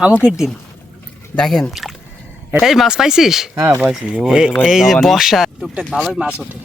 শামুকের ডিম। দেখেন। এটাই মাছ পাইছিস? হ্যাঁ পাইছি। এই যে বর্ষা। টুকটাক ভালোই মাছ ওঠে।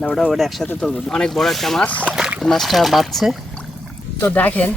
না ওটা ওটা একসাথে তুলবো। অনেক বড় একটা মাছ। মাছটা বাঁচছে তো দেখেন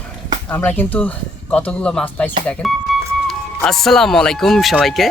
আমরা কিন্তু কতগুলো মাছ পাইছি দেখেন। আসসালামু আলাইকুম সবাইকে।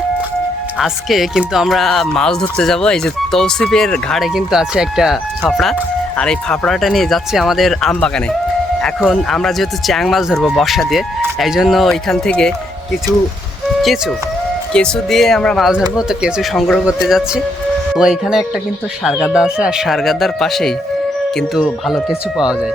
আজকে কিন্তু আমরা মাছ ধরতে যাব। এই যে তৌসিফের ঘাড়ে কিন্তু আছে একটা ফাফড়া। আর এই ফাফড়াটা নিয়ে যাচ্ছে আমাদের আম বাগানে এখন আমরা যেহেতু চ্যাং মাছ ধরবো বর্ষা দিয়ে এই জন্য ওইখান থেকে কিছু কেঁচু কেঁচু দিয়ে আমরা মাছ ধরবো তো কেঁচু সংগ্রহ করতে যাচ্ছি। তো এখানে একটা কিন্তু সারগাদা আছে আর সারগাদার পাশেই কিন্তু ভালো কেঁচু পাওয়া যায়।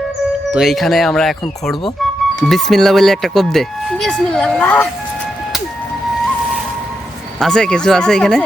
তো এইখানে আমরা এখন খড়বো। বিসমিল্লা বলে একটা কোপ দে। আছে কিছু আছে এখানে?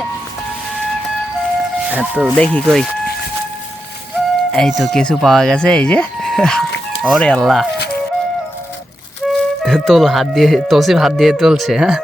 হ্যাঁ, তো দেখি কই। এই তো কিছু পাওয়া গেছে এই যে। ওরে আল্লাহ। তোল হাত দিয়ে, তসিফ হাত দিয়ে তুলছে হ্যাঁ?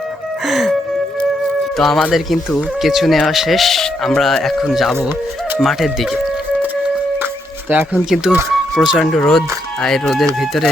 তো আমাদের কিন্তু কিছু নেওয়া শেষ, আমরা এখন যাব মাঠের দিকে। তো এখন কিন্তু প্রচণ্ড রোদ, আর রোদের ভিতরে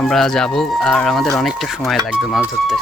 আমরা যাব, আর আমাদের অনেকটা সময় লাগবে মাছ ধরতে।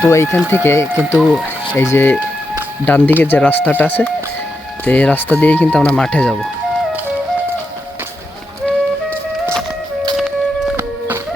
তো এইখান থেকে কিন্তু এই যে ডান দিকের যে রাস্তাটা আছে, তো এই রাস্তা দিয়েই কিন্তু আমরা মাঠে যাব।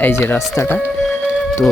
এই যে রাস্তাটা তো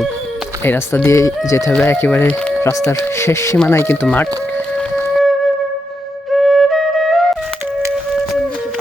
এই রাস্তা দিয়ে যেতে হবে একেবারে রাস্তার শেষ সীমানায় কিন্তু মাঠ।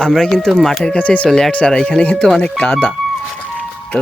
আমরা কিন্তু মাঠের কাছেই চলে আসছি আর এখানে কিন্তু অনেক কাদা। তো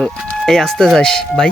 এই আসতে যাস ভাই।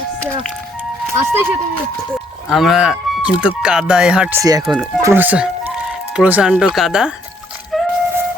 আমরা কিন্তু কাদায় হাঁটছি এখন প্রচণ্ড কাদা।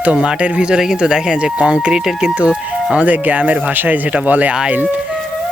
তো মাঠের ভিতরে কিন্তু দেখেন যে কংক্রিটের কিন্তু আমাদের গ্রামের ভাষায় যেটা বলে আইল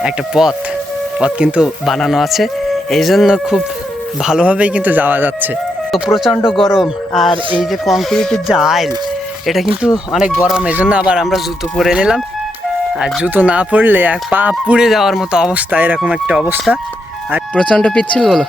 একটা পথ পথ কিন্তু বানানো আছে। এই জন্য খুব ভালোভাবেই কিন্তু যাওয়া যাচ্ছে। তো প্রচণ্ড গরম আর এই যে কংক্রিটের যে আইল এটা কিন্তু অনেক গরম এই জন্য আবার আমরা জুতো পরে নিলাম। আর জুতো না পরলে এক পা পুড়ে যাওয়ার মতো অবস্থা এরকম একটা অবস্থা। আর প্রচণ্ড পিচ্ছিল বলো।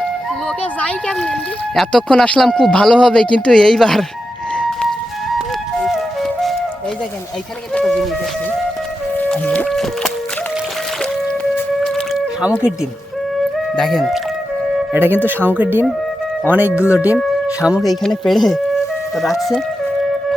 এতক্ষণ আসলাম খুব ভালো হবে কিন্তু এইবার এই দেখেন এইখানে কিন্তু একটা জিনিস শামুকের ডিম। দেখেন, এটা কিন্তু শামুকের ডিম, অনেকগুলো ডিম। শামুক এইখানে পেড়ে তো রাখছে।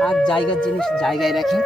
আর জায়গার জিনিস জায়গায় রাখে।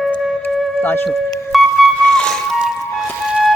তো আসো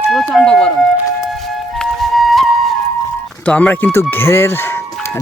প্রচণ্ড গরম। তো আমরা কিন্তু ঘেরের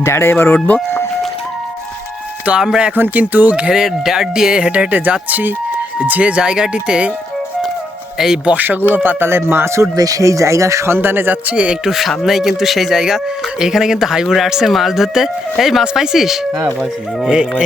ড্যাডে এবার উঠবো। তো আমরা এখন কিন্তু ঘেরের ড্যাড দিয়ে হেঁটে হেঁটে যাচ্ছি। যে জায়গাটিতে এই বর্ষাগুলো পাতালে মাছ উঠবে সেই জায়গার সন্ধানে যাচ্ছি একটু সামনেই কিন্তু সেই জায়গা। এখানে কিন্তু হাইবুড়ে আসছে মাছ ধরতে। এই মাছ পাইছিস? হ্যাঁ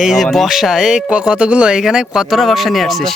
এই যে বর্ষা এই কতগুলো? এখানে কতটা বর্ষা নিয়ে আসছিস?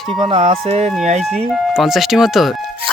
আছে নিয়ে আইছি। পঞ্চাশটি মতো?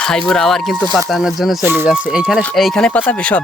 হাইবুর আবার কিন্তু পাতানোর জন্য চলে যাচ্ছে। এইখানে এইখানে পাতাবে সব?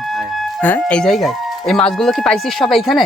হ্যাঁ। এই জায়গায়? এই মাছগুলো কি পাইছিস সব এইখানে?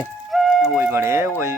ওই ওই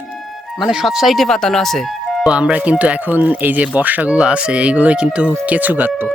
মানে সব সাইডে পাতানো আছে। তো আমরা কিন্তু এখন এই যে বর্ষাগুলো আছে এইগুলোই কিন্তু কেঁচু কাটবো।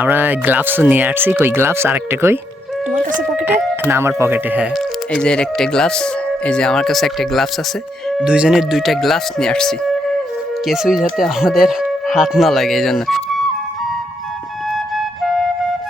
আমরা গ্লাভসও নিয়ে আসছি। কই গ্লাভস আরেকটা কই? তোমার কাছে পকেটে না আমার পকেটে হ্যাঁ। এই যে এর একটা গ্লাভস এই যে আমার কাছে একটা গ্লাভস আছে। দুইজনের দুইটা গ্লাভস নিয়ে আসছি। কেঁচুই যাতে আমাদের হাত না লাগে এই জন্য।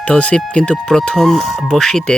তৌসিফ কিন্তু প্রথম বসিতে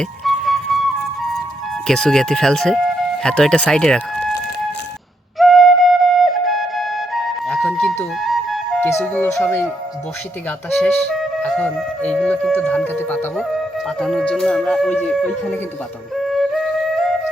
কেঁচু গেতে ফেলছে। এত এটা সাইডে রাখো। এখন কিন্তু কেঁচুগুলো সবাই বসিতে গাতা শেষ। এখন এইগুলো কিন্তু ধান খেতে পাতাবো। পাতানোর জন্য আমরা ওই যে ওইখানে কিন্তু পাতাবো।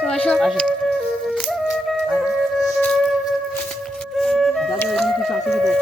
তো আসো। আসো। দাদা এখানে কিছু আছে কি দেখ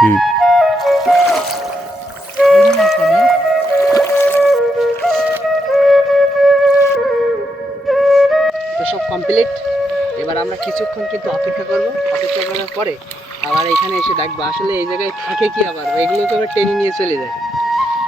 হুম। সব কমপ্লিট এবার আমরা কিছুক্ষণ কিন্তু অপেক্ষা করব। অপেক্ষা করার পরে আবার এখানে এসে দেখব আসলে এই জায়গায় থাকে কি আবার? এগুলোকে আবার টেনে নিয়ে চলে যায়।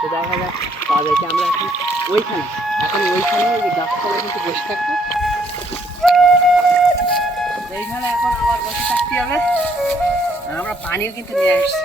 তো দেখা যাক, পাওয়া যায় আমরা এখন ওইখানে এখন ওইখানে ওই গাছতলা কিন্তু বসে থাকব। এইখানে এখন আবার বসে থাকতে হবে। আর আমরা পানিও কিন্তু নিয়ে আসছি।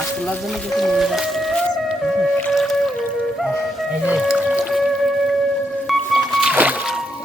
মাছ তোলার জন্য কিছু নিয়ে যাচ্ছি।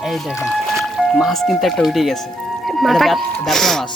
এই দেখেন মাছ কিন্তু একটা উঠে গেছে। মাথা ব্যাপলা মাছ।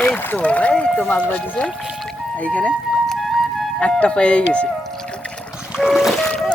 এই তো এই তো মাছ বাজিছে। এইখানে একটা পেয়ে গেছে।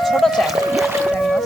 ছোট চ্যাং মাছ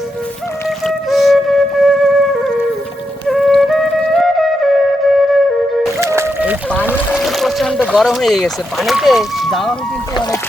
প্রচণ্ড গরম হয়ে গেছে। পানিতে যাওয়াও কিন্তু অনেক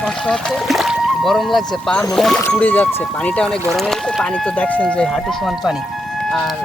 কষ্ট হচ্ছে। গরম লাগছে পা মনে হচ্ছে পুড়ে যাচ্ছে। পানিটা অনেক গরম হয়ে গেছে। পানি তো দেখছেন যে হাঁটু সমান পানি। আর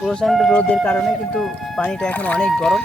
প্রচণ্ড রোদের কারণে কিন্তু পানিটা এখন অনেক গরম।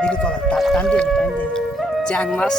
দেখি তলা টান দিয়ে টান দিয়ে। চ্যাং মাছ।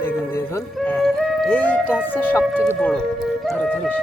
দেখুন দেখুন। হ্যাঁ এইটা হচ্ছে সব থেকে বড়। ধরে ধরিস।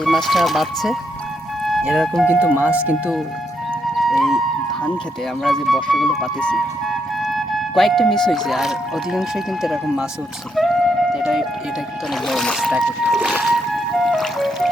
এই মাছটা বাঁচছে এরকম কিন্তু মাছ কিন্তু এই ধান খেতে আমরা যে বর্ষাগুলো পাতেছি, কয়েকটা মিস হয়েছে আর অধিকাংশই কিন্তু এরকম মাছ উঠছে। এটা এটা কিন্তু অনেক বড় মাছ দেখো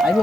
আইব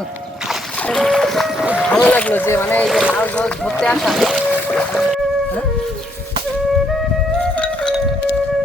ভালো লাগল যে মানে এই যে মাছ ধরতে আসা। হ্যাঁ?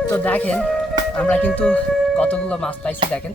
তো দেখেন, আমরা কিন্তু কতগুলো মাছ পাইছি দেখেন।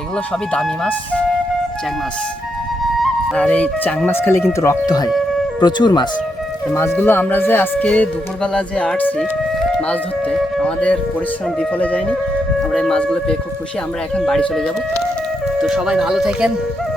এগুলো সবই দামি মাছ, চ্যাং মাছ। আর এই চাং মাছ খেলে কিন্তু রক্ত হয়। প্রচুর মাছ। মাছগুলো আমরা যে আজকে দুপুরবেলা যে আটছি মাছ ধরতে, আমাদের পরিশ্রম বিফলে যায়নি। আমরা এই মাছগুলো পেয়ে খুব খুশি। আমরা এখন বাড়ি চলে যাব। তো সবাই ভালো থাকেন।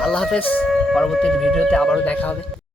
আল্লাহ হাফেজ। পরবর্তী ভিডিওতে আবারও দেখা হবে।